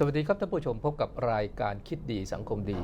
สวัสดีครับท่านผู้ชมพบกับรายการคิดดีสังคมดี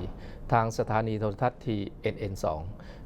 ทางสถานีโทรทัศน์ที NN2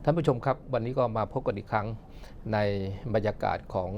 ท่านผู้ชมครับ วันนี้ก็มาพบกันอีกครั้งในบรรยากาศของ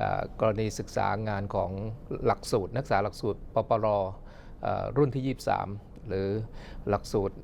อกรณีศึกษางานของหลักสูตร นักศึกษาหลักสูตรปปรเอ่อรุ่นที่ 23 หรือหลักสูตร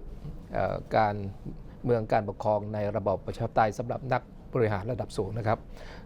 การเมืองการปกครองในระบอบประชาธิปไตยสำหรับนักบริหารระดับสูงนะครับ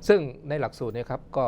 ซึ่งในหลักสูตรเนี้ครับก็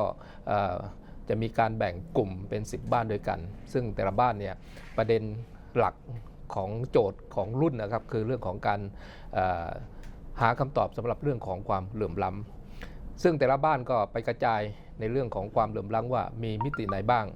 จะมีการแบ่งกลุ่มเป็น 10 บ้านด้วยกัน ซึ่งแต่ละบ้านเนี่ยประเด็นหลักของโจทย์ของรุ่นนะครับ คือเรื่องของการหาคำตอบสำหรับเรื่องของความเหลื่อมล้ำซึ่งแต่ละบ้านก็ไปกระจายในเรื่องของความเหลื่อมล้ำว่ามีมิติไหนบ้าง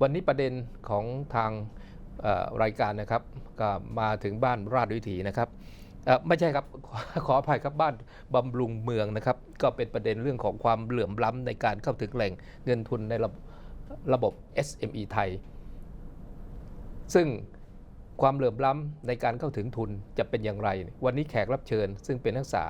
วันนี้ประเด็นของทางรายการนะครับก็มาถึงบ้านราชวิถีนะครับ ไม่ใช่ครับขอขออภัยครับบ้านบำรุงเมืองนะครับ ก็เป็นประเด็นเรื่องของความเหลื่อมล้ำในการเข้าถึงแหล่งเงินทุนในระบบระบบ SME ไทย ซึ่งความเหลื่อมล้ำในการเข้าถึงทุนจะเป็นอย่างไร วันนี้แขกรับเชิญ ซึ่งเป็นนักศึกษา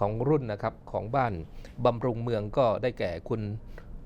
ของรุ่นนะครับของบ้านบำรุงเมืองก็ได้แก่คุณ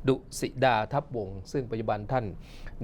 ดุสิดาทับวง ซึ่งปัจจุบันท่าน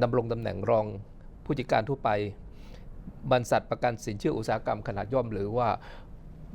ดำรงตำแหน่งรองผู้จัดการทั่วไป บรรษัทประกันสินเชื่ออุตสาหกรรมขนาดย่อมหรือว่า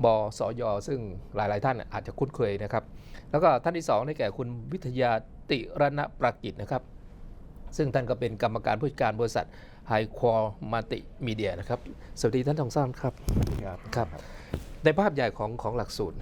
บสยซึ่งหลาย ๆ ท่านอาจจะคุ้นเคยนะครับ แล้วก็ท่านที่สองได้แก่คุณวิทยาติรณประกิจนะครับ ซึ่งท่านก็เป็นกรรมการผู้จัดการบริษัทไฮควอมาติมีเดียนะครับ สวัสดีท่านทองซ้ำครับครับครับในภาพใหญ่ของของหลักสูตร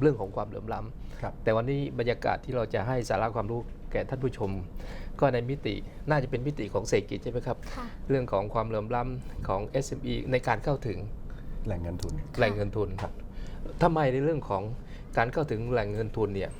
เรื่องของความเหลื่อมล้ำครับแต่วันนี้บรรยากาศที่เราจะให้สาระความรู้แก่ท่านผู้ชม ก็ในมิติน่าจะเป็นมิติของเศรษฐกิจใช่ไหมครับค่ะเรื่องของความเหลื่อมล้ำของ SME ในการเข้าถึงแหล่งเงินทุนแหล่งเงินทุนครับทำไมในเรื่องของการเข้าถึงแหล่งเงินทุนเนี่ย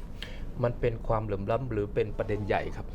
มันเป็นความเหลื่อมล้ำหรือเป็นประเด็นใหญ่ครับ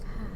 ค่ะ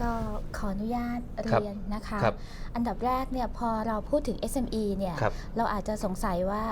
ก็ขออนุญาตครับเรียนนะคะครับอันดับแรกเนี่ยพอเราพูดถึง SME เนี่ยครับเราอาจจะสงสัยว่า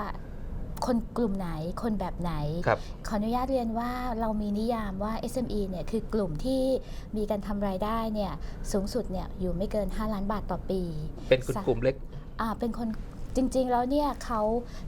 คนกลุ่มไหนคนแบบไหน ครับ ขออนุญาตเรียนว่าเรามีนิยามว่า SME เนี่ยคือกลุ่มที่มีการทำรายได้เนี่ยสูงสุดเนี่ยอยู่ไม่เกิน 5 ล้านบาทต่อปีเป็นกลุ่มเล็ก อ่าเป็นคนจริงๆ แล้วเนี่ยเขา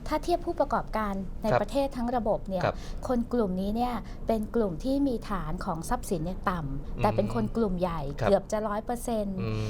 ถ้าเทียบผู้ประกอบการในครับประเทศทั้งระบบเนี่ยครับคนกลุ่มนี้เนี่ยเป็นกลุ่มที่มีฐานของทรัพย์สินเนี่ยต่ำแต่เป็นคนกลุ่มใหญ่ครับ เกือบจะร้อยเปอร์เซ็นต์ อืม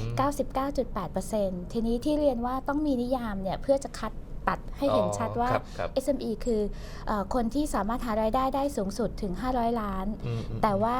99.8%ทีนี้ที่เรียนว่าต้องมีนิยามเนี่ยเพื่อจะคัด ตัดให้เห็นชัดว่า ครับครับ SME คือเออคนที่สามารถหารายได้ได้สูงสุดถึง 500 ล้าน อืมอืม แต่ว่า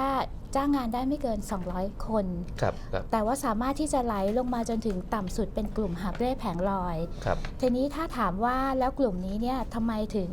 จ้างงานได้ไม่เกิน 200 คน ครับครับแต่ว่าสามารถที่จะไหลลงมาจนถึงต่ำสุดเป็นกลุ่มหาบเร่แผงลอย ครับ ทีนี้ถ้าถามว่าแล้วกลุ่มนี้เนี่ยทำไมถึง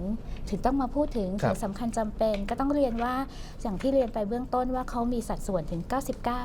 ถึงต้องมาพูดถึงครับถึงสำคัญจำเป็น ก็ต้องเรียนว่าอย่างที่เรียนไปเบื้องต้นว่าเขามีสัดส่วนถึง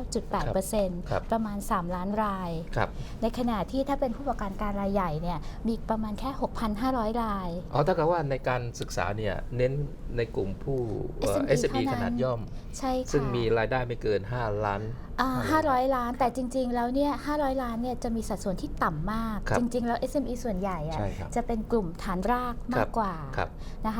99.8%ครับ ประมาณ 3 ล้านราย ครับในขณะที่ถ้าเป็นผู้ประกอบการรายใหญ่เนี่ยมีประมาณแค่ 6,500 ราย อ๋อถ้ากับว่าในการศึกษาเนี่ยเน้นในกลุ่มผู้เอ่อ SME SME เท่านั้นขนาดย่อม ใช่ค่ะ ซึ่งมีรายได้ไม่เกิน 5 ล้านอ่า500 ล้าน แต่จริง ๆ แล้วเนี่ย 500 ล้านเนี่ยจะมีสัดส่วนที่ต่ำมากครับจริง ๆ แล้ว SME ส่วนใหญ่อะใช่ครับจะเป็นกลุ่มฐานรากมากกว่าครับ นะค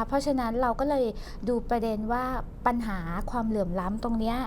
ะ เพราะฉะนั้นเราก็เลยดูประเด็นว่าปัญหาความเหลื่อมล้ำตรงเนี้ย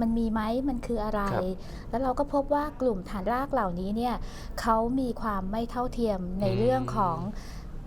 มันมีไหมมันคืออะไร ครับแล้วเราก็พบว่ากลุ่มฐานรากเหล่านี้เนี่ยเขามีความไม่เท่าเทียมในเรื่องของ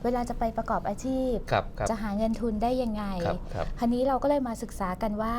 เวลาจะไปประกอบอาชีพ ครับครับจะหาเงินทุนได้ยังไง ครับครับ คราวนี้เราก็เลยมาศึกษากันว่า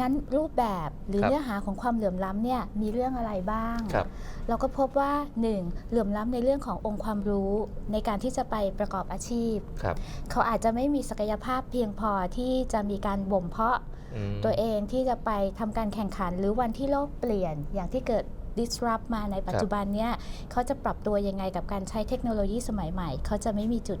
งั้นรูปแบบหรือครับ เนื้อหาของความเหลื่อมล้ำเนี่ยมีเรื่องอะไรบ้าง ครับ เราก็พบว่า 1. เหลื่อมล้ำในเรื่องขององค์ความรู้ในการที่จะไปประกอบอาชีพ ครับเขาอาจจะไม่มีศักยภาพเพียงพอที่จะมีการบ่มเพาะ อืมตัวเองที่จะไปทำการแข่งขันหรือวันที่โลกเปลี่ยนอย่างที่เกิด disrupt มาในปัจจุบันเนี่ยเขาจะปรับตัวยังไงกับการใช้เทคโนโลยีสมัยใหม่ เขาจะไม่มีจุด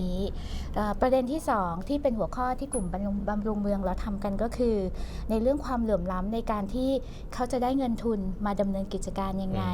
นี้เอ่อประเด็นที่ 2 ที่เป็นหัวข้อที่กลุ่มบำรุงบำรุงเมืองเราทำกันก็คือ ในเรื่องความเหลื่อมล้ำในการที่เขาจะได้เงินทุนมาดำเนินกิจการยังไง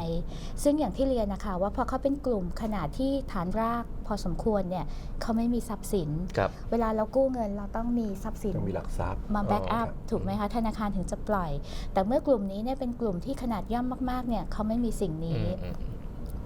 ซึ่งอย่างที่เรียนนะคะว่าพอเขาเป็นกลุ่มขนาดที่ฐานรากพ อสมควรเนี่ยเขาไม่มีทรัพย์สิน ครับเวลาเรากู้เงินเราต้องมีทรัพย์สิน ต้องมีหลักทรัพย์มาแบ็กอัพครับถูกไหมคะธนาคารถึงจะปล่อย แต่เมื่อกลุ่มนี้เนี่ยเป็นกลุ่มที่ขนาดย่อมมากๆเนี่ยเขาไม่มีสิ่งอืนี้มอืม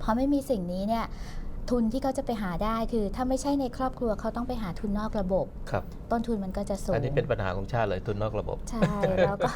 พอไม่มีสิ่งนี้เนี่ย ทุนที่เขาจะไปหาได้คือถ้าไม่ใช่ในครอบครัวเขาต้องไปหาทุนนอกระบบ ครับ ต้นทุนมันก็จะสูง อันนี้เป็นปัญหาของชาติเลยทุนนอกระบบ ใช่ แล้วก็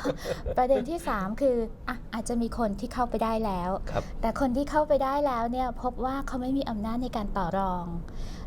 ประเด็นที่ 3 คืออะอาจจะมีคนที่เข้าไปได้แล้ว ครับ แต่คนที่เข้าไปได้แล้วเนี่ยพบว่าเขาไม่มีอำนาจในการต่อรอง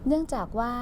เนื่องจากว่า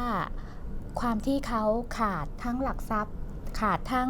ความที่เขาขาดทั้งหลักทรัพย์ ขาดทั้ง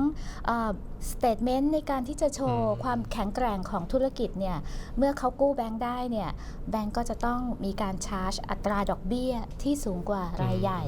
สเตทเมนต์ในการที่จะโชว์อืมความแข็งแกร่งของธุรกิจเนี่ยเมื่อเขากู้แบงค์ได้เนี่ยแบงค์ก็จะต้องมีการชาร์จอัตราดอกเบี้ยที่สูงกว่ารายใหญ่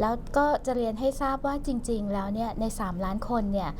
แล้วก็จะเรียนให้ทราบว่าจริง ๆ แล้วเนี่ยใน 3 ล้านคนเนี่ย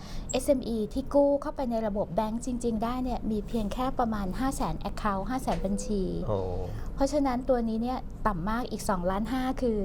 SME ที่กู้เข้าไปในระบบแบงก์จริง ๆ ได้เนี่ยมีเพียงแค่ประมาณ 5 0 0 0 0 0 account 5 0 0 0 0 บัญชีโอ้เพราะฉะนั้นตัวนี้เนี่ยต่ำมากอีก2ล้าน5คือ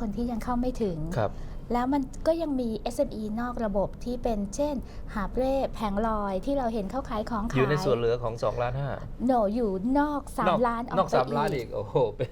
คนที่ยังเข้าไม่ถึงครับ แล้วมันก็ยังมี SME นอกระบบที่เป็นเช่น หาบเร่แผงลอยที่เราเห็นเขาขายของขาย อยู่ในส่วนเหลือของ2ล้านห้าโนอยู่นอก 3 ล้านออกนอกไปสามล้านอีอีกกโอ้โหเป็น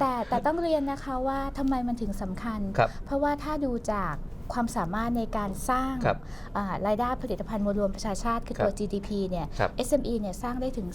แต่แต่ต้องเรียนนะคะว่าทำไมมันถึงสำคัญครับเพราะว่าถ้าดูจาก ความสามารถในการสร้างครับอ่ารายได้ผลิตภัณฑ์มวลรวมประชาชาติ คือตัวครับ GDP เนี่ย ครับ SME เนี่ยสร้างได้ถึง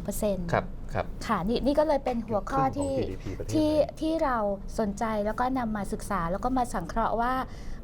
42%ครับครับ ค่ะนี่นี่ก็เลยเป็นหัวข้อครึ่งที่ของ GDP ประเทศที่เลย ที่เราสนใจแล้วก็นำมาศึกษา แล้วก็มาสังเคราะห์ว่า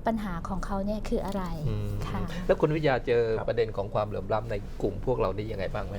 ปัญหาของเขาเนี่ยคืออะไรอืมค่ะ แล้วคุณวิทยาเจอครับ ประเด็นของความเหลื่อมล้ำในกลุ่มพวกเรานี่ยังไงบ้างไหม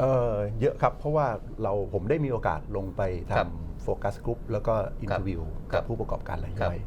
เออเยอะครับ เพราะว่าเราผมได้มีโอกาสลงไปทครับำโฟกัสกลุ่มแล้วก็อินเทอร์วิวครักับบผู้ประกอบการรายครับ ย่อย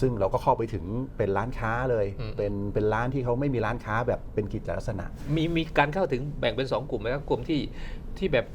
ซึ่งเราก็เข้าไปถึงเป็นร้านค้าเลย อืม เป็นเป็นร้านที่เขาไม่มีร้านค้าแบบเป็นกิจลักษณะ มีมีการเข้าถึงแบ่งเป็น 2 กลุ่มไหมครับกลุ่มที่ที่แบบ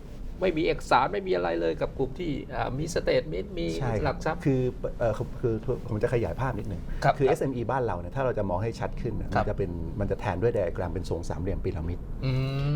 ไม่มีเอกสารไม่มีอะไรเลยกับกลุ่มที่อ่ามีสเตทเมนต์มีใช่หลักทรัพย์ คือเอ่อคือคือคือผมจะขยายภาพนิดนึงครับคือครับ SME บ้านเราเนี่ยถ้าเราจะมองให้ชัดขึ้นเนี่ยครัมับ นจะเป็นมันจะแทนด้วยไดอะแกรมเป็นทรงสามเหลี่ยมพีระมิดอื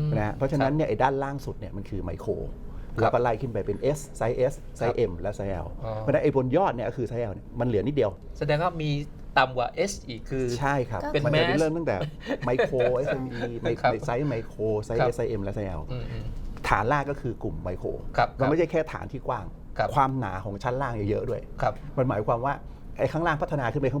ม นะฮะเพราะฉะนั้นเนี่ยไอ้ด้านล่างสุดเนี่ยมันคือไมโครครับ แล้วก็ไล่ขึ้นไปเป็น S ไซส์ S ไซส์ M และไซส์ L อ๋อเพราะฉะนั้นไอ้บนยอดเนี่ยก็คือไซส์ L เนี่ยมันเหลือนิดเดียว แสดงว่ามีต่ำกว่า S อีกคือ ใช่ครับก็เป็นมันจะ mass เริ่มตั้งแต่ไมโคร SME ไมครับไซส์ไมโครไซส์ครับ S ไซส์ M และไซส์ L อืมอืมฐานล่างก็คือกลุ่มไมโครครับมันไม่ใช่แค่ฐานที่กว้างครับความหนาของชั้นล่างเยอะๆด้วยครับมันหมายความว่าไอ้ข้างล่างพัฒนาขึ้นไปข้า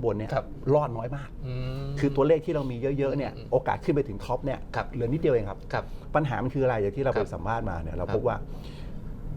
งบนเนี่ยครับรอดน้อยมากอืมคือตัวเลขที่เรามีเยอะๆเนี่ยอืมโอกาสขึ้นไปถึงท็อปเนี่ยครับเหลือนิดเดียวเองครับครับ ปัญหามันคืออะไรอย่างที่เราครัไปบสัมภาษณ์มาเนี่ยเราครับพบว่า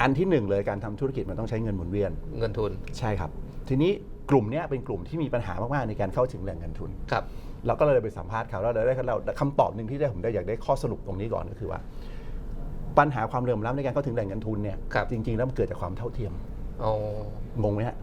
อันที่หนึ่งเลยการทำธุรกิจมันต้องใช้เงินหมุนเวียน เงินทุน ใช่ครับ ทีนี้กลุ่มเนี้ยเป็นกลุ่มที่มีปัญหามากๆในการเข้าถึงแหล่งเงินทุน ครับ เราก็เลยไปสัมภาษณ์เขาแล้วเราได้เราคำตอบหนึ่งที่ได้ผมได้อยากได้ข้อสรุปตรงนี้ก่อนก็คือว่า ปัญหาความเหลื่อมล้ำในการเข้าถึงแหล่งเงินทุนเนี่ยครับจริงๆแล้วมันเกิดจากความเท่าเทียมอ๋องงไหมฮะ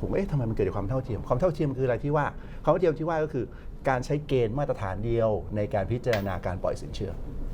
ผมเอ๊ะทำไมมันเกิดจากความเท่าเทียม ความเท่าเทียมคืออะไรที่ว่า ความเท่าเทียมที่ว่าก็คือ การใช้เกณฑ์มาตรฐานเดียวในการพิจารณาการปล่อยสินเชื่อ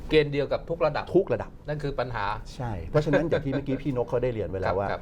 เกณฑ์เดียวกับทุกระดับ ทุกระดับ นั่นคือปัญหา ใช่ เพราะฉะนั้นอย่างที่เมื่อกี้พี่นกเขาได้เรียนไว้แล้วว่า ครับ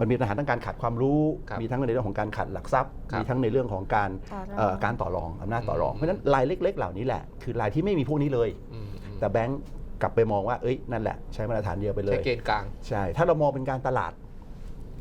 มันมีปัญหาทั้งการขาดความรู้ ครับมีทั้งในเรื่องของการขาดหลักทรัพย์ ครับ มีทั้งในเรื่องของการต่อรอง เอ่อการต่อรองอำนาจต่อรองอืมเพราะฉะนั้นรายเล็ก ๆ เหล่านี้แหละ คือรายที่ไม่มีพวกนี้เลย อืมอืมแต่แบงก์กลับไปมองว่า เอ้ย นั่นแหละ ใช้มาตรฐานเดียวไปเลใช้ย เกณฑ์กลาง ใช่ ถ้าเรามองเป็นการตลาด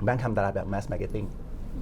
แบงก์ทำตลาดแบบ mass marketing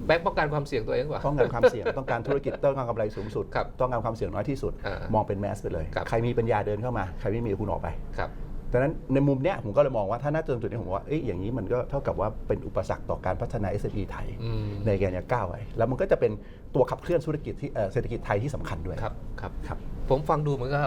แบงค์ป้องกันความเสี่ยงตัวเองกว่า ต้องการความเสี่ยง ต้องการธุรกิจต้องการกำไรสูงสุด ครับต้องการความเสี่ยงน้อยที่สุด อ่ามมองเป็นแมสไปเลย ครับ ใครมีปัญญาเดินเข้ามา ใครไม่มีคุณออกไปครับ ดังนั้นในมุมเนี้ยผมก็เลยมองว่าถ้าหน้าจนจุดนี้ผมว่าเอ้ยอย่างนี้มันก็เท่ากับว่าเป็นอุปสรรคต่อการพัฒนา SME ไทย อืม ในการจะก้าวไปแล้วมันก็จะเป็นตัวขับเคลื่อนธุรกิจที่เอ่อเศรษฐกิจไทยที่สำคัญด้วย ครับครับ ครับ ผมฟังดูเหมือนกับ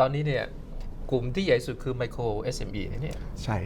ตอนนี้เนี่ย กลุ่มที่ใหญ่สุดคือไมโคร SME เนี่ย ใช่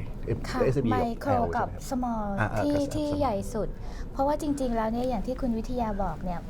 ค่ะ SME ไมกับโคร L กับ ใช่ไหมครับ small อ่าอ่าที่กับ ที่ small ใหญ่สุด เพราะว่าจริง ๆ แล้วเนี่ยอย่างที่คุณวิทยาบอกเนี่ย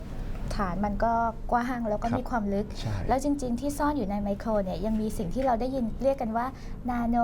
ฐานมันก็กว้างแล้วก็ครับ มีความลึก ใช่ แล้วจริง ๆ ที่ซ่อนอยู่ในไมโครเนี่ยยังมีสิ่งที่เราได้ยินเรียกกันว่านาโน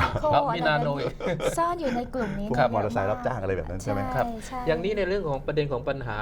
พิโคแล้วมีนาโนอีก ซ่อนอยู่ในกลุ่มนี้พวกเนี่ยมอเตอร์ไซค์เยรับจ้างอะไรแบบนั้นใช่ไหม ครับ ใช่ อย่างนี้ในเรื่องของประเด็นของปัญหา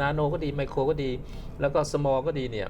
นาโนก็ดีไมโครก็ดี แล้วก็ small ก็ดีเนี่ย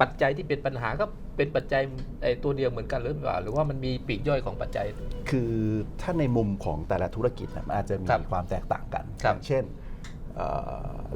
ปัจจัยที่เป็นปัญหาก็เป็นปัจจัยไอ้ตัวเดียวเหมือนกันหรือเปล่า หรือว่ามันมีปีกย่อยของปัจจัย คือถ้าในมุมของแต่ละธุรกิจนะมันอาจจะมีครับความแตกต่างกันครับอย่างเช่น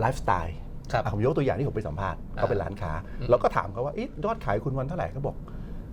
ไลฟ์สไตล์ครับผมยกตัวอย่างที่ผมไปสัมภาษณ์อ่าเขาเป็นร้านค้าอืมแล้วก็ถามเขาว่าเอ๊ะยอดขายคุณวันเท่าไหร่เขาบอก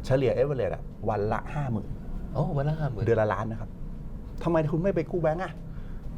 เฉลี่ยเอเวอเรสต์วันละห้าหมื่นโอ้วันละห้าหมื่นเดือนละล้านนะครับทำไมคุณไม่ไปกู้แบงก์อะ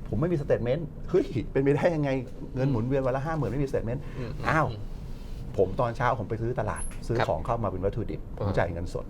ผมไม่มีสเตทเมนต์เฮ้ยเป็นไปได้ยังไงเงินหมุนเวียนวันละห้าหมื่นไม่มีสเตทเมนต์มอ้าว ผมตอนเช้าผมไปซื้อตลาด ซื้อครับของเข้ามาเป็นวัตถุดิบผมอ่า จ่ายเงินสด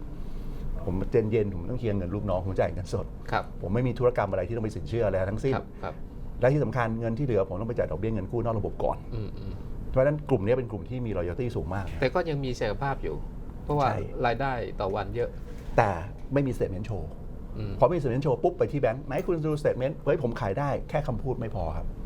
ผมเย็นเย็นๆผมต้องเคลียร์เงินลูกน้องผมจ่ายเงินสด ครับ ผมไม่มีธุรกรรมอะไรที่ต้องไปสินเชื่ออะไรทั้งสิ้น ครับครับและที่สำคัญเงินที่เหลือผมต้องไปจ่ายดอกเบี้ยเงินกู้นอกระบบก่อน อืมอืมเพราะฉะนั้นกลุ่มนี้เป็นกลุ่มที่มี loyalty สูงมาก แต่ก็ยังมีศักยภาพอยู่ เพราะว่าใช่ รายได้ต่อวันเยอะแต่ไม่มี statement show อืมพอไม่มี statement show ปุ๊บไปที่แบงค์ไหนคุณดู statement เฮ้ยผมขายได้แค่คำพูดไม่พอครับอ๋อ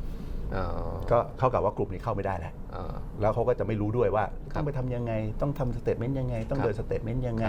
ก็เท่ากับว่ากลุ่มนี้เข้าไม่ได้แล้วอ๋อแล้วเขาก็จะไม่รู้ด้วยว่าครับต้องไปทำยังไง ต้องทำสเตทเมนต์ยังไง ต้องครับเดินสเตทเมนต์ยังไง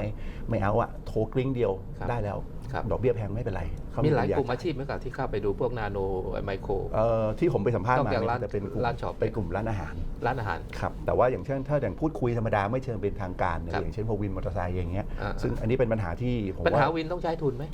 ไม่เอาอะโทรกริ้งเดียวครับได้แล้วครับดอกเบี้ยแพงไม่เป็นไรเขมีหลายปัญญกลุ่มอาชีพไหมครับที่เข้าไปดูพวกนาโนไมโครเอ่อที่ผมไปสัมภาษณ์นอกมาจากเนี่ยร้านจะเป็นกลุ่มร้านช็อปเป็นกลุ่มร้านอาหาร ร้านอาหาร ครับ แต่ว่าอย่างเช่นถ้าอย่างพูดคุยธรรมดาไม่เชิงเป็นทางการเนี่ยครับอย่างเช่นพวกวินมอเตอร์ไซค์อย่างเงี้ยอ่าซึ่งอันนี้เป็นปัญหาที่ผมปัญหาว่าวินต้องใช้ทุนไหม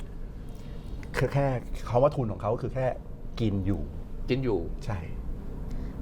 แค่แค่เขาว่าทุนของเขาคือแค่กินอยู่ กินอยู่ ใช่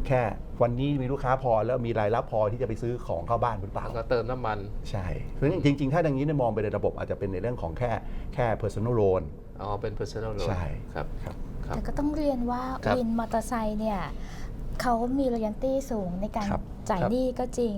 แค่วันนี้มีลูกค้าพอแล้วมีรายรับพอที่จะไปซื้อของเข้าบ้านหรือเปล่า แล้วก็เติมน้ำมัน ใช่เพราะฉะนั้นจริง ๆ ถ้าดังนี้เนี่ยมองไปในระบบอาจจะเป็นในเรื่องของแค่แค่ personal loan อ๋อ เป็น personal loan ใช่ ครับ ครับ ครับ แต่ก็ต้องเรียนว่าครับวินมอเตอร์ไซค์เนี่ยเขามีร o ยันตี้สูงในการครับจ่ายครับ หนี้ก็จริง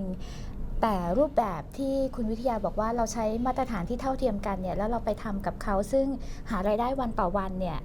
แต่รูปแบบที่คุณวิทยาบอกว่าเราใช้มาตรฐานที่เท่าเทียมกันเนี่ยแล้วเราไปทำกับเขาซึ่งหารายได้วันต่อวันเนี่ย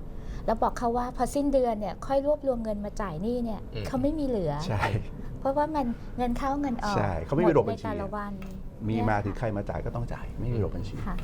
แล้วบอกเขาว่าพอสิ้นเดือนเนี่ยค่อยรวบรวมเงินมาจ่ายหนี้เนี่ยอืม เขาไม่มีเหลือ ใช่ เพราะว่ามันเงินเข้าเงินออกใช่เขาไม่มีระบบหบัญชีในแต่ละวันมีเนี่ยมาถึงใครมาจ่ายก็ต้องจ่าย ไม่มีระบบบัญชี ค่ะ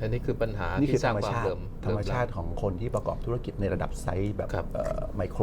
อันนี้คือปัญหานี่คือที่สธรร้างรมความชาติเดิมธรรมชาติของคนที่ประกอบธุรกิจในระดับไซส์แบบครับ เอ่อไมโคร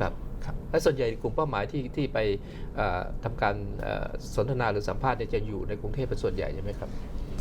ครับครับ และส่วนใหญ่กลุ่มเป้าหมายที่ที่ไปเอ่อทำการเอ่อสนทนาหรือสัมภาษณ์เนี่ยจะอยู่ในกรุงเทพเป็นส่วนใหญ่ใช่ไหมครับ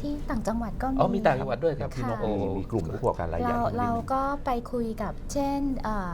ที่ต่างจังหวัดก็มี อ๋อมีต่างจังหวัดด้วยครับพี่นกค่ะมีมีกลุ่มผู้ประกอบการรายใหญ่เราอยู่เรานิดนึงก็ไปคุยกับ เช่นเอ่อ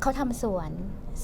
เขาทำสวน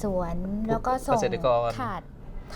สวนแล้วก็ส่งเกษตรกรขาด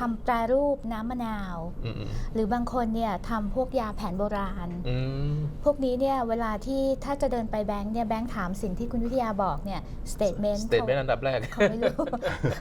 ทำแปรรูปน้ำมะนาว อืมอืมหรือบางคนเนี่ยทำพวกยาแผนโบราณ อืมพวกนี้เนี่ยเวลาที่ถ้าจะเดินไปแบงค์เนี่ยแบงค์ถามสิ่งที่คุณวิทยาบอกเนี่ยสเตทเมนต์สเตทเมนต์อันดับแรกเขาไม่รู้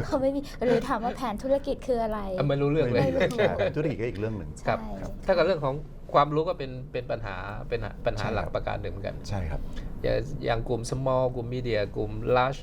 เขาไม่มีหรือถามว่าแผนธุรกิจคืออะไร อะไม่รู้เรื่องเลย ไม่รู้ ใช่ธุรกิจก็อีกเรื่องหนึ่ง ครับ ใช่ ถ้ากับเรื่องของ ความรู้ก็เป็นเป็นปัญหาเป็นปัญหาใช่หลักครับประการหนึ่งเหมือนกันใช่ครับอย่างอย่างกลุ่ม small กลุ่ม media กลุ่ม large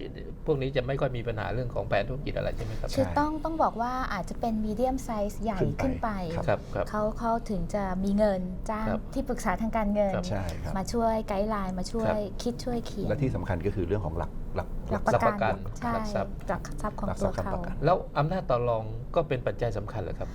พวกนี้จะไม่ค่อยมีปัญหาเรื่องของแผนธุรกิจอะไรใช่ไหมครับคือต้องต้องบอกว่าอาจจะเป็นมีเดียมไซส์ใหญ่ขึ้ขึ้นนไปไปครับครับเขาเขาถึงจะมีเงินจ้างครับที่ปรึกษาทางการเงินครับใช่ครับมาช่วยไกด์ไลน์มาช่วครัยบคิดช่วยเขียนและที่สำคัญก็คือเรื่องของหลักหลักหลักหลักปประระกักันนใช่หลักทรัพย์หลักทรัพย์ของหลักตัทรัวพย์ค้ำเขาประกันแล้วอำนาจต่อรองก็เป็นปัจจัยสำคัญเหรอครับ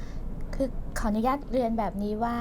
คือขออนุญาตเรียนแบบนี้ว่า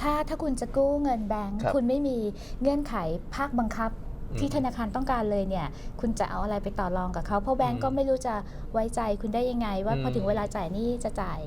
ถ้าถ้าคุณจะกู้เงินแบงก์ครับ คุณไม่มีเงื่อนไขภาคบังคับอืมที่ธนาคารต้องการเลยเนี่ย คุณจะเอาอะไรไปต่อรองกับเขาเพราะแบงอืก์มก็ไม่รู้จะไว้ใจคุณได้ยังไง ว่าอืมพอถึงเวลาจ่ายหนี้จะจ่าย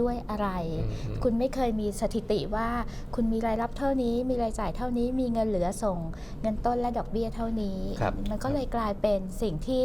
ด้วยอะไร อืมอืม คุณไม่เคยมีสถิติว่าคุณมีรายรับเท่านี้ มีรายจ่ายเท่านี้ มีเงินเหลือส่ง เงินต้นและดอกเบี้ยเท่านี้ ครับมันก็เลยกลายเป็นสิ่งที่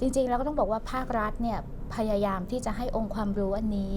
จริงๆแล้วก็ต้องบอกว่าภาครัฐเนี่ยพยายามที่จะให้องค์ความรู้อันนี้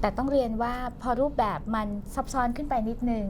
แต่ต้องเรียนว่าพอรูปแบบมันซับซ้อนขึ้นไปนิดนึง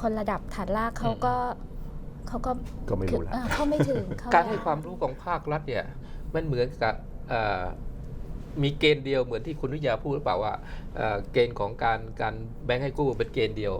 คนระดับฐานรากเขาก็เขาก็ก็ไม่รู้คือแล้วอ่าเขาไม่ถึงเขาการให้ความรู้ของภาครัฐเนี่ยมันเหมือนกับเอ่อมีเกณฑ์เดียวเหมือนที่คุณวิทยาพูดหรือเปล่าว่าเอ่อเกณฑ์ของการการแบงค์ให้กู้เป็นเกณฑ์เดียว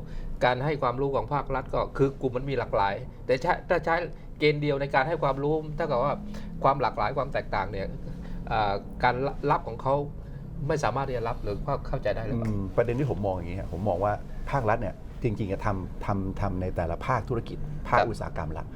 การให้ความรู้ของภาครัฐก็คือกลุ่มมันมีหลากหลาย แต่ใช้ถ้าใช้เกณฑ์เดียวในการให้ความรู้เท่ากับว่าความหลากหลายความแตกต่างเนี่ยเอ่อการรับของเขา ไม่สามารถที่จะรับหรือเข้าเข้าใจได้หรือเปล่าอืมประเด็นที่ผมมองอย่างนี้ครับผมมองว่าภาครัฐเนี่ยจริงๆจะทำทำทำในแต่ละภาคธุรกิจ ภาคครับ อุตสาหกรรมหลัก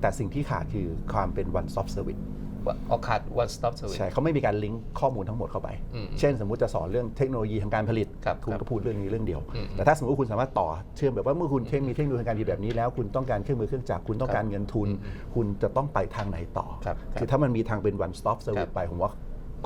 แต่สิ่งที่ขาดคือความเป็น one stop service ว่าออกขาด one stop service ใช่เขาไม่มีการลิงก์ข้อมูลทั้งหมดเข้าไป อืม เช่นสมมุติจะสอนเรื่องเทคโนโลยีทางการผลิตครับคุณครับก็พูดเรื่องนี้เรื่องเดียว อืมแต่ถ้าสมมติว่าคุณสามารถต่อเชื่อมแบบว่าเมื่อคุณเทคมีเทคโนโลยีทางการผลิตแบบนี้แล้ว คุณต้องการเครื่องมือเครื่องจักรคุณต้องการเงินทุนอืมคุณจะต้องไปทางไหนต่อครับครับคือถ้ามันมีทางเป็น one stop ครั service บ ไปผมว่า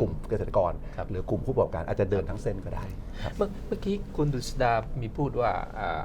กลุ่มเกษตรกร ครับ หรือกลุ่มผู้ประกอบการอาจจะเดินทั้งเส้นก็ได้ครับเมื่อเมื่อกี้คุณดุษดา มีพูดว่าอ่า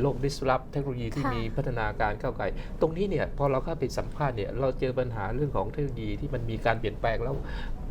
โลก disrupt เทคโนโลยีที่ค่ะมีพัฒนาการก้าวไกล ตรงนี้เนี่ยพอเราเข้าไปสัมภาษณ์เนี่ยเราเจอปัญหาเรื่องของเทคโนโลยีที่มันมีการเปลี่ยนแปลงแล้ว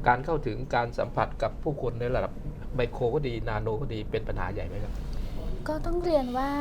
การเข้าถึงการสัมผัสกับผู้คนในระดับไมโครก็ดีนาโนก็ดีเป็นปัญหาใหญ่ไหมครับ ก็ต้องเรียนว่า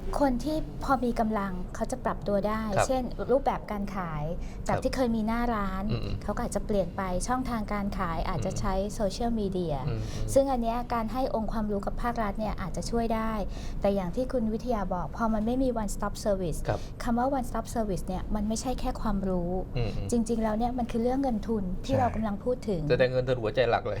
คนที่พอมีกำลังเขาจะปรับตัวได้ ครับเช่น รูปแบบการขายจากครับที่เคยมีหน้าร้าน อืมเขาก็อาจจะเปลี่ยนไปช่องทางการขายอาจจะอืมใช้โซเชียลมีเดียอืม ซึ่งอันเนี้ยการให้องค์ความรู้กับภาครัฐเนี่ยอาจจะช่วยได้ แต่อย่างที่คุณวิทยาบอก พอมันไม่มี one stop service ครับคำว่า one stop service เนี่ยมันไม่ใช่แค่ความรู้ อืมอืม จริง ๆ แล้วเนี่ยมันคือเรื่องเงินทุนที่ใช่ เรากำลังพูดถึงแสดงเงินเดือนหัวใจหลักเลย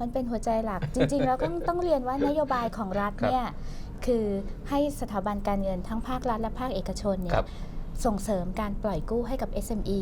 มันเป็นหัวใจหลัก จริง ๆ แล้วก็ต้องเรียนว่านโยบายของรัฐครับเนี่ย คือให้สถาบันการเงินทั้งภาครัฐและภาคเอกชนเนี่ครัยบ ส่งเสริมการปล่อยกู้ให้กับ SME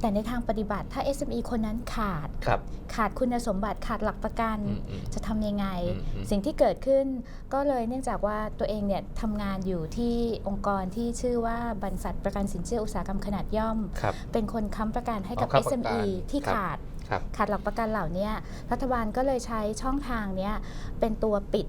แต่ในทางปฏิบัติถ้า SME คนนั้นขาด ครับขาดคุณสมบัติขาดหลักประกัน อืมอืม จะทำยังไง อืมอืม สิ่งที่เกิดขึ้นก็เลยเนื่องจากว่าตัวเองเนี่ยทำงานอยู่ที่องค์กรที่ชื่อว่าบริษัทประกันสินเชื่ออุตสาหกรรมขนาดย่อม ครับ เป็นคนค้ำประกันให้กับ อ๋อค้ำประกัน SME ที่ครับ ขาดครับ ขาดหลักประกันเหล่าเนี้ยรัฐบาลก็เลยใช้ช่องทางเนี้ยเป็นตัวปิด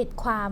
ปิดความ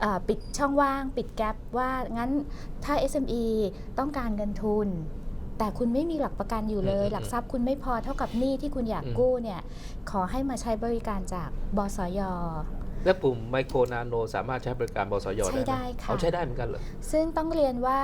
เอ่อปิดช่องว่าง ปิดแกลบว่างั้นถ้า SME ต้องการเงินทุน แต่คุณไม่มีหลักประกันอยู่เลยอืมหลักทรัพย์คุณไม่พอเท่ากับหนี้ที่คุณอยากอืมกู้เนี่ยขอให้มาใช้บริการจากบสยและปุ่มไมโครนาโนสามารถใช้บริการบสยใช้ได้ไหมได้ค่ะเอาใช้ได้เหมือนกันเหรอซึ่งต้องเรียนว่า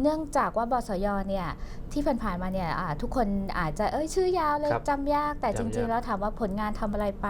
เนื่องจากว่าบสยเนี่ยที่ผ่านๆมาเนี่ยอ่าทุกคนอาจจะเอ้ยชื่อยาวเลยครับจำยากแต่จจำยากริงๆ แล้วถามว่าผลงานทำอะไรไป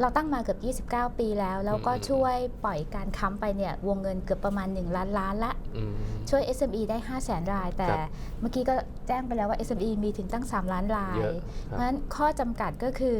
เราตั้งมาเกือบ 29 ปีแล้ว แล้วก็อืมช่วยปล่อยการค้ำไปเนี่ยวงเงินเกือบประมาณ 1 ล้านล้านละอืมช่วย SME ได้ 5 0 0แสนราย แต่ครับเมื่อกี้ก็แจ้งไปแล้วว่า SME มีถึงตั้ง 3 ล้านรายเยอะเพครับราะฉะนั้นข้อจำกัดก็คือ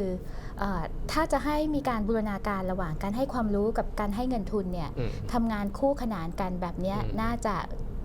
เออถ้าจะให้มีการบูรณาการระหว่างการให้ความรู้กับการให้เงินทุนเนี่ยอืมทำงานคู่ขนานกันแบบเนี้ยอืมน่าจะ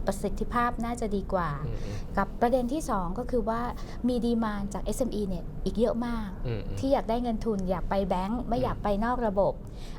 ประสิทธิภาพน่าจะดีกว่าอืมอืมกับประเด็นที่ 2 ก็คือว่ามีดีมานจาก SME เนี่ยอีกเยอะมากอืมอืมที่อยากได้เงินทุนอยากไปแบงก์ไม่อืมอยากไปนอกระบบ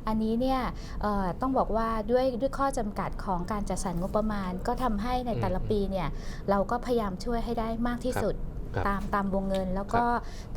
อันนี้เนี่ยเอ่อต้องบอกว่าด้วยด้วยข้อจำกัดของการจัดสรรงบประมาณ ก็ทำให้ในแต่ละปีเนี่ยเราก็พยายามช่วยให้ได้มากที่สุดครับตามตามวงเงินแล้วก็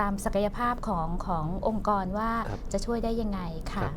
ตามศักยภาพของขององค์กรว่าครับจะช่วยได้ยังไงคค่ะรับ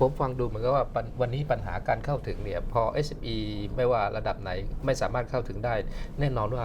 ผมฟังดูเหมือนกับว่าปัญวันนี้ปัญหาการเข้าถึงเนี่ยพอ SME ไม่ว่าระดับไหนไม่สามารถเข้าถึงได้ แน่นอนว่า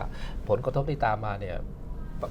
ผลกระทบที่ตามมาเนี่ย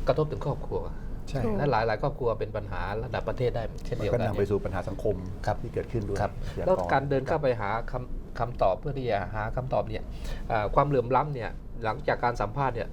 กระทบถึงครอบครัวใช่ถูกและหลายหลายๆครอบครัวเป็นปัญหาระดับประเทศได้เช่นมันเดียวก็กันนำไปสู่ปัญหาสังคมครับที่เกิดขึ้นด้วยครับอย่งแล้วอนการเดินเข้าไปหาคำคำตอบเพื่อที่จะหาคำตอบเนี่ยอ่าความเหลื่อมล้ำเนี่ยหลังจากการสัมภาษณ์เนี่ย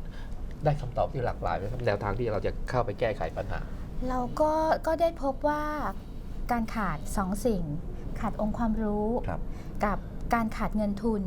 ได้คำตอบที่หลากหลายไหมครับแนวทางที่เราจะเข้าไปแก้ไขปัญหา เราก็ก็ได้พบว่าการขาดสองสิ่ง ขาดองค์ความรู้ ครับ กับการขาดเงินทุน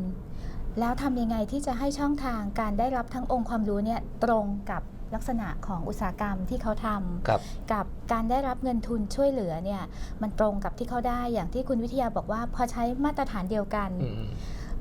แล้วทำยังไงที่จะให้ช่องทางการได้รับทั้งองค์ความรู้เนี่ยตรงกับลักษณะของอุตสาหกรรมที่เขาทำ ครับ กับการได้รับเงินทุนช่วยเหลือเนี่ยมันตรงกับที่เขาได้อย่างที่คุณวิทยาบอกว่าพอใช้มาตรฐานเดียวกัน อืมอืม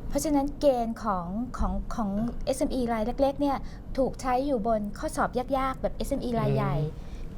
เพราะฉะนั้นเกณฑ์ของของของ SME รายเล็กๆเนี่ยถูกใช้อยู่บนข้อสอบยากๆ แบบ SME รายใหญ่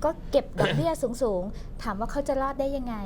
ก็เก็บดอกเบี้ยสูงๆ ถามว่าเขาจะรอดได้ยังไง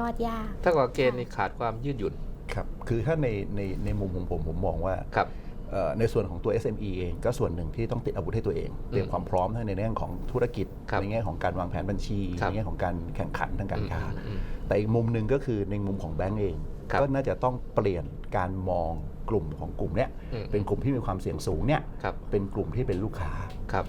รอดยาก ถ้ากับเกณฑ์นี่ขาดความยืดหยุ่น ครับ คือถ้าในในในมุมของผมผมมองว่าครับเอ่อในส่วนของตัว SME เองก็ส่วนหนึ่งที่ต้องติดอาวุธให้ตัวเอง เตรียมความพร้อมทั้งในแง่ของธุรกิจครับในแง่ของการวางแผนบัญชีครับในแง่ของการแข่งขันทางการค้าอืมอืมแต่อีกมุมหนึ่งก็คือในมุมของแบงก์เองครับก็น่าจะต้องเปลี่ยนการมอง กลุ่มของกลุ่มเนี้ยอืมเป็นกลุ่มที่มีความเสี่ยงสูงเนี่ยครับเป็นกลุ่มที่เป็นลูกค้าครับ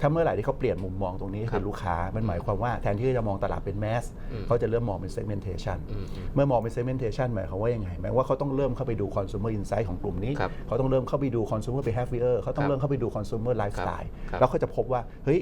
ถ้าเมื่อไหร่ที่เขาเปลี่ยนมุมมองตรงนี้ครับเป็นลูกค้ามันหมายความว่าแทนที่จะมองตลาดเป็นแมสอืมเขาจะเริ่มมองเป็น segmentation อืมอืมเมื่อมองเป็น segmentation หมายความว่ายังไงหมายว่าเขาต้องเริ่มเข้าไปดู consumer insight ของกลุ่มนี้ครับเขาต้องเริ่มเข้าไปดู consumer behavior เขาต้อคงรับเริ่มเข้าไปดู consumer lifestyle ครับแล้วเขาจะพบว่าเฮ้ย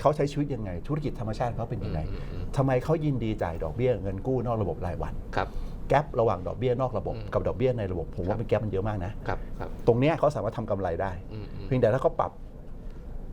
เขาใช้ชีวิตยังไง ธุรกิจธรรมชาติเขาเป็นยังไงอืมอืมทำไมเขายินดีจ่ายดอกเบี้ยเงินกู้นอกระบบรายวันครับ แกลระหว่างดอกเบี้ยนอกระบบอืมกับดอกเบี้ยในระบบ ผมครัว่าบเป็นแกลมันเยอะมากนะครับครับตรงเนี้ยเขาสามารถทำกำไรได้อืมอืมเพียงแต่ถ้าเขาปรับ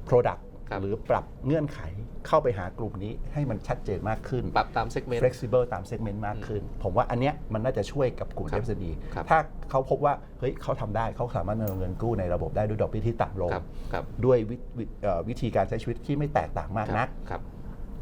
Product ครับหรือปรับเงื่อนไขเข้าไปหากลุ่มนี้ให้มันชัดเจนมากขึ้น ปรับตามเซกเมนต์ flexible ตาม segment มากขึ้น ผมว่าอันเนี้ยมันน่าจะช่วยกับกลุ่มครับ SME ครับถ้าเขาพบว่าเฮ้ยเขาทำได้เขาสามารถนำเงินกู้ในระบบได้ด้วยดอกเบี้ยที่ต่ำลงครับครับด้วยวิวิเอ่อวิธีการใช้ชีวิตที่ไม่แตกต่างมากนักครับ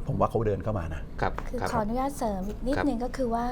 ผมว่าเขาเดินเข้ามานะครับคือครับขออนุญาตเสริมอีกนิดครับนึงก็คือว่า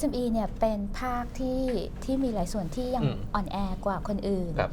SME เนี่ยเป็นภาคที่ที่มีหลายส่วนที่ยังอืมอ่อนแอกว่าคนอื่นครับ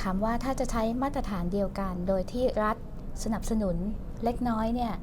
ถามว่าถ้าจะใช้มาตรฐานเดียวกัน โดยที่รัฐสนับสนุนเล็กน้อยเนี่ย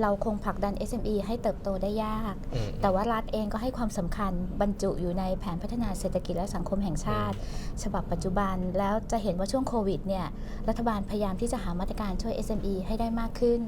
เราคงผลักดัน SME ให้เติบโตได้ยากอืมแต่ว่ารัฐเองก็ให้ความสำคัญบรรจุอยู่ในแผนพัฒนาเศรษฐกิจและสังคมแห่งชาติ ฉบับปัจจุบัน แล้วจะเห็นว่าช่วงโควิดเนี่ย รัฐบาลพยายามที่จะหามาตรการช่วย SME ให้ได้มากขึ้น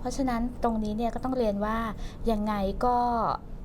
เพราะฉะนั้นตรงนี้เนี่ยก็ต้องเรียนว่ายังไงก็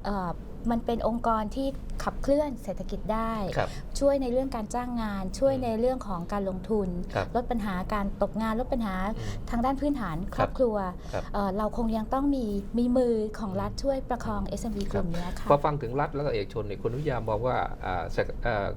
เอ่อมันเป็นองค์กรที่ขับเคลื่อนเศรษฐกิจได้ครับช่วยในเรื่องการจ้างงาน ช่วยอืมในเรื่องของการลงทุนครับลดปัญหาการตกงาน ลดปัญหาอืมทางด้านพื้นฐานครอบครัวครับเอ่อเราคงยังต้องมีมีมือของรัฐช่วยประคอง SME กลุ่มเนี้ยค่ะพอฟังถึงรัฐแล้วก็เอกชนเนี่ยคุณวิทยามองว่าอ่าสกอ่า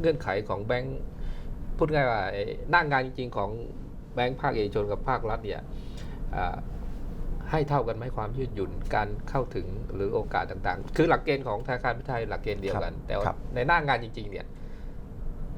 เงื่อนไขของแบงค์พูดง่ายว่าไอ้หน้างงานจริงๆของแบงค์ภาคเอกชนกับภาครัฐเนี่ยอ่า ให้เท่ากันไหมความยืดหยุ่นการเข้าถึงหรือโอกาสต่างๆ คือหลักเกณฑ์ของธนาคารพิไทยหลักเกณฑ์เดียวกัน แต่ว่าครับในหน้างานจริง ๆ เนี่ย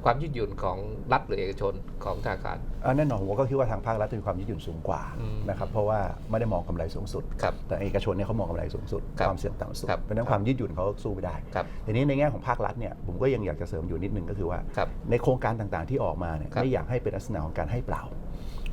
ความยืดหยุ่นของรัฐหรือเอกชนของธนาคารอ่าแน่นอนผมก็คิดว่าทางภาครัฐจะมีความยืดหยุ่นสูงกว่าอืมนะครับเพราะว่าไม่ได้มองกำไรสูงสุดครับแต่เอกชนเนี่ยเขามองกำไรสูงสุดครับความเสี่ยงต่ำสุดครับเพราะฉะนั้นความยืดหยุ่นเขาสู้ไม่ได้ครับทีนี้ในแง่ของภาครัฐเนี่ยผมก็ยังอยากจะเสริมอยู่นิดนึงก็คือว่าครับในโครงการต่างๆที่ออกมาเนี่ยครับไม่อยากให้เป็นลักษณะของการให้เปล่า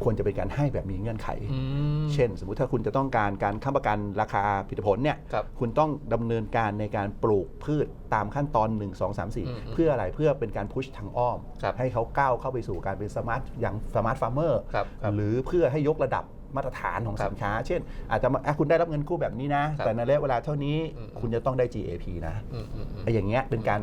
ควรจะเป็นการให้แบบมีเงื่อนไขอืมเช่น สมมุติถ้าคุณจะต้องการการค้ำประกันราคาผลิตผลเนี่ยครับคุณต้องดำเนินการในการปลูกพืชตามขั้นตอน 1 2 3อืม4เพื่ออะไรเพื่อเป็นการพุชทางอ้อมครับให้เขาก้าวเข้าไปสู่การเป็นสมาร์ทอย่างสมาร์ทฟาร์มเมอร์ครับครับหรือเพื่อให้ยกระดับมาตรฐานของครับสินค้า เช่น อาจจะมาอะคุณได้รับเงินกู้แบบนี้นะครับแต่ในระยะเวลาเท่านี้อืมคุณจะต้องได้ GAP นะอืมอืมอืมไอ้อย่างเงี้ยเป็นการ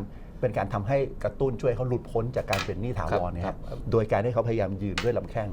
เป็นการทำให้กระตุ้นช่วยเขาหลุดพ้นจากการเป็นหนี้ถาวรเนยคครัรับบครับ โดยการให้เขาพยายามยืนด้วยลำแข้ง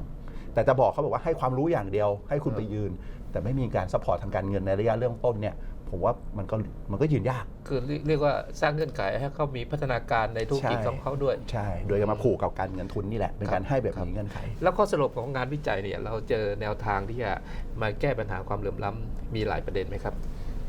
แต่จะบอกเขาบอกว่าให้ความรู้อย่างเดียว ให้คุณไปยืน แต่ไม่มีการซัพพอร์ตทางการเงินในระยะเริ่มต้นเนี่ยผมว่ามันก็มันก็ยืนยาก คือเรียเรียกว่าสร้างเงื่อนไขให้เขามีพัฒนาการในธุรกิจใช่ของเขาด้วย ใช่ โดยการมาผูกกับการเงินทุนนี่แหละ เป็นการให้แบบมีเงื่อนไข แล้วข้อสรุปของงานวิจัยเนี่ยเราเจอแนวทางที่จะมาแก้ปัญหาความเหลื่อมล้ำมีหลายประเด็นไหมครับ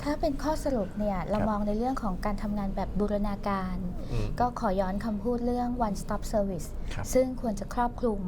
ถ้าเป็นข้อสรุปเนี่ยเราครับมองในเรื่องของการทำงานแบบบูรณาการอืมก็ขอย้อนคำพูดเรื่อง one stop service ครับซึ่งควรจะครอบคลุม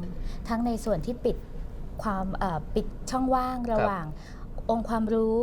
ทั้งในส่วนที่ปิด ความเอ่อปิดช่องว่างระหว่างองค์ความรู้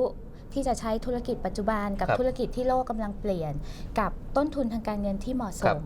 ที่จะใช้ธุรกิจปัจจุบันกับครับธุรกิจที่โลกกำลังเปลี่ยน กับต้นทุนทางการเงินที่เหมาะสครับม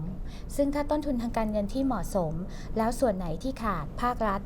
ซึ่งถ้าต้นทุนทางการเงินที่เหมาะสม แล้วส่วนไหนที่ขาดภาครัฐ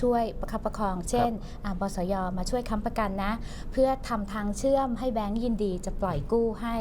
ช่วยประคับประคอง เช่นอ่าบสยมาช่วยค้ำประกันนะ เพื่อทำทางเชื่อมให้แบงก์ยินดีจะปล่อยกู้ให้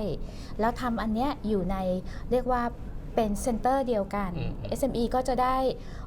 แล้วทำอันเนี้ยอยู่ในเรียกว่า เป็นเซ็นเตอร์เดียวกัน อืม SME ก็จะได้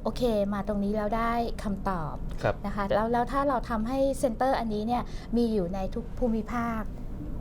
โอเคมาตรงนี้แล้วได้คำตอบครับ นะคะแล้วแล้วถ้าเราทำให้เซ็นเตอร์อันนี้เนี่ยมีอยู่ในทุกภูมิภาค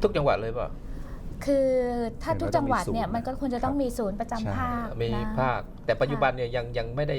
ทุกจังหวัดเลยเปล่ะคือถ้าเห็นว่าทุกจังหวัดเนี่ยต้องมีศูนย์มันก็ควรจะต้องมีศูนย์ประจำใช่ภาคมีนะ ภาค แต่ปัจจุบันเนี่ยยังยังไม่ได้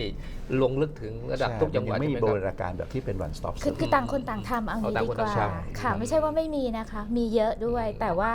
ลงลึกถึงระดับใช่ทุกจังหวัดมันยังไม่ใช่มีไหมบูครรับณาการแบบที่เป็น one stop คือ service คือต่างคนต่างทำเอาเอางี้ต่างดีคนกต่างว่าทำค่ะ ไม่ใช่ว่าไม่มีนะคะ มีเยอะด้วยอืมแต่ว่า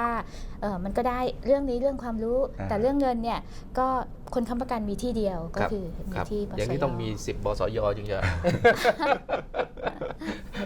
เอ่อมันก็ได้เรื่องนี้เรื่องความรู้อ่าแต่เรื่องเงินเนี่ยก็คนค้ำประกันมีที่เดียวก็ครับคือมีครับที่บสอย่างนี้ต้องมีย10บสยจึงจะ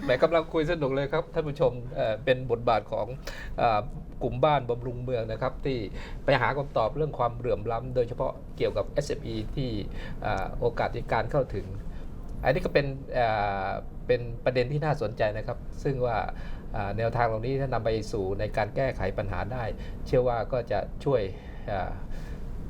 แหมกำลังคุยสนุกเลยครับท่านผู้ชมเอ่อเป็นบทบาทของเอ่อกลุ่มบ้านบำรุงเมืองนะครับ ที่ไปหาคำตอบเรื่องความเหลื่อมล้ำโดยเฉพาะเกี่ยวกับ SME ที่โอกาสในการเข้าถึง อันนี้ก็เป็นเป็นประเด็นที่น่าสนใจนะครับ ซึ่งว่าแนวทางเหล่านี้ถ้านำไปสู่ในการแก้ไขปัญหาได้ เชื่อว่าก็จะช่วย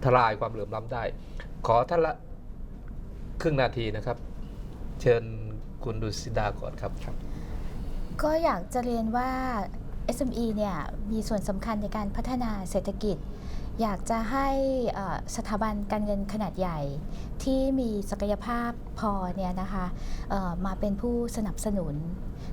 ทลายความเหลื่อมล้ำได้ ขอท่านละครึ่งนาทีนะครับ เชิญคุณดุสิดาก่อนครับก็อยากจะเรียนว่า SME เนี่ยมีส่วนสำคัญในการพัฒนาเศรษฐกิจ อยากจะให้สถาบันการเงินขนาดใหญ่ ที่มีศักยภาพพอเนี่ยนะคะมาเป็นผู้สนับสนุน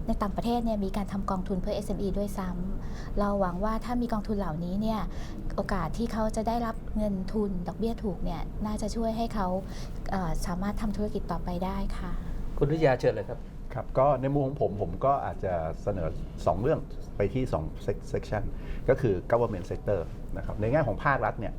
ในต่างประเทศเนี่ยมีการทำกองทุนเพื่อ SME ด้วยซ้ำเราหวังว่าถ้ามีกองทุนเหล่านี้เนี่ยโอกาสที่เขาจะได้รับเงินทุนดอกเบี้ยถูกเนี่ยน่าจะช่วยให้เขาสามารถทำธุรกิจต่อไปได้ค่ะ คุณวิทยาเชิญเลยครับ ครับก็ในมุมของผมผมก็อาจจะเสนอ 2 เรื่องไปที่2 section ก็คือ government sector นะครับในแง่ของภาครัฐเนี่ย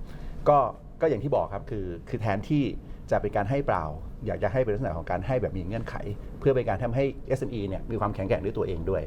ก็ก็อย่างที่บอกครับคือคือแทนที่จะเป็นการให้เปล่า อยากจะให้เป็นลักษณะของการให้แบบมีเงื่อนไข เพื่อเป็นการทำให้ SME เนี่ยมีความแข็งแกร่งด้วยตัวเองด้วย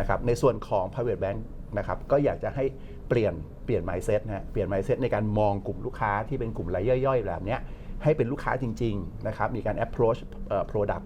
นะครับในส่วนของ private bank นะครับก็อยากจะให้เปลี่ยนเปลี่ยน mindset นะฮะเปลี่ยน mindset ในการมองกลุ่มลูกค้าที่เป็นกลุ่มรายย่อยๆแบบเนี้ยให้เป็นลูกค้าจริงๆนะครับมีการ approach เอ่อ product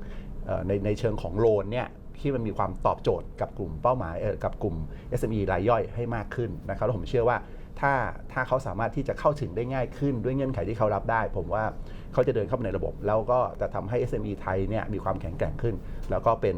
ในในเชิงของโลนเนี่ยที่มันมีความตอบโจทย์กับกลุ่มเป้าหมายเอ่อกับกลุ่ม SME รายย่อยให้มากขึ้นนะครับแล้วผมเชื่อว่าถ้าถ้าเขาสามารถที่จะเข้าถึงได้ง่ายขึ้นด้วยเงื่อนไขที่เขารับได้ ผมว่าเขาจะเดินเข้าไปในระบบ แล้วก็จะทำให้ SME ไทยเนี่ยมีความแข็งแกร่งขึ้น แล้วก็เป็น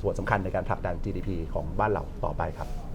ส่วนสำคัญในการผลักดัน GDP ของบ้านเราต่อไปครับ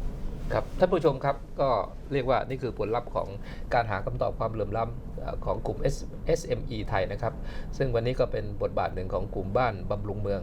ครับท่านผู้ชมครับก็เรียกว่านี่คือผลลัพธ์ของการหาคำตอบความเหลื่อมล้ำเอ่อของกลุ่ม S SME ไทยนะครับ ซึ่งวันนี้ก็เป็นบทบาทหนึ่งของกลุ่มบ้านบำรุงเมือง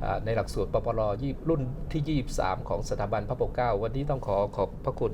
เอ่อในหลักสูตรปปรยี่รุ่นที่ 23 ของสถาบันพระปกเกล้าวันนี้ต้องขอขอบพระคุณ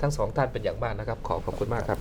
ทั้งสองท่านเป็นอย่างมากนะครับ ขอขอบคุณมากครับ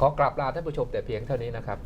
ขอกราบลาท่านผู้ชมแต่เพียงเท่านี้นะครับ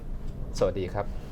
สวัสดีครับ